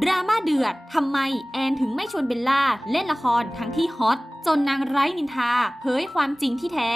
ดราม่าเดือดทำไมแอนถึงไม่ชวนเบลล่าเล่นละครทั้งที่ฮอตจนนางไร้นินทาเผยความจริงที่แท้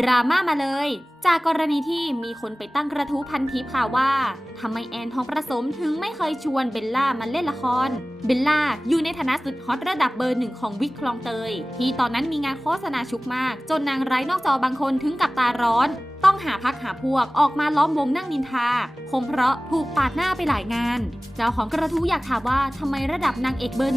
ดราม่ามาเลย จากกรณีที่มีคนไปตั้งกระทู้พันทิปค่ะว่าทำไมแอนทองประสมถึงไม่เคยชวนเบลล่ามาเล่นละคร เบลล่าอยู่ในฐานะสุดฮอตระดับเบอร์หนึ่งของวิกคลองเตย ที่ตอนนั้นมีงานโฆษณาชุกมาก จนนางไร้นอกจอบางคนถึงกับตาร้อน ต้องหาพักหาพวกออกมาล้อมวงนั่งนินทาคงเพราะถูกปาดหน้าไปหลายงาน เจ้าของกระทู้อยากถามว่าทำไมระดับนางเอกเบอร์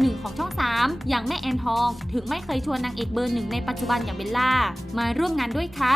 หนึ่งของช่อง 3 อย่างแม่แอนทอง ถึงไม่เคยชวนนางเอกเบอร์หนึ่งในปัจจุบันอย่างเบลล่ามาร่วมงานด้วยคะ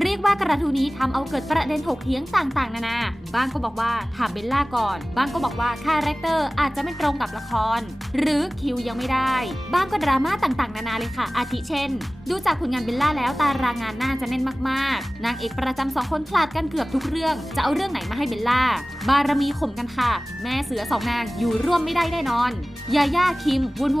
เรียกว่ากระทูนี้ทำเอาเกิดประเด็นถกเถียงต่างๆ นานา บ้างก็บอกว่าถามเบลล่าก่อน บ้างก็บอกว่าคาแรคเตอร์อาจจะไม่ตรงกับละคร หรือคิวยังไม่ได้ บ้างก็ดราม่าต่างๆ นานาเลยค่ะ อาทิเช่น ดูจากผลงานเบลล่าแล้วตารางงานน่าจะแน่นมากๆ นางเอกประจำสองคนพลาดกันเกือบทุกเรื่อง จะเอาเรื่องไหนมาให้เบลล่า บารมีข่มกันค่ะ แม่เสือสองนางอยู่ร่วมไม่ได้แน่นอน ยาย่าคิมว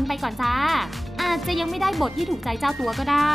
นๆไปก่อนจ้า อาจจะยังไม่ได้บทที่ถูกใจเจ้าตัวก็ได้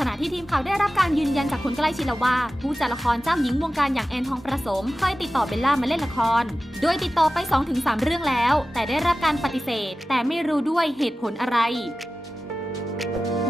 ขณะที่ทีมข่าวได้รับการยืนยันจากคนใกล้ชิดแล้วว่า ผู้จัดละครเจ้าหญิงวงการอย่างแอนทองประสมเคยติดต่อเบลล่ามาเล่นละคร โดยติดต่อไป 2-3 เรื่องแล้ว แต่ได้รับการปฏิเสธ แต่ไม่รู้ด้วยเหตุผลอะไร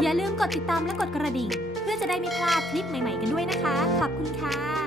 อย่าลืมกดติดตามและกดกระดิ่ง เพื่อจะได้ไม่พลาดคลิปใหม่ ๆ กันด้วยนะคะ ขอบคุณค่ะ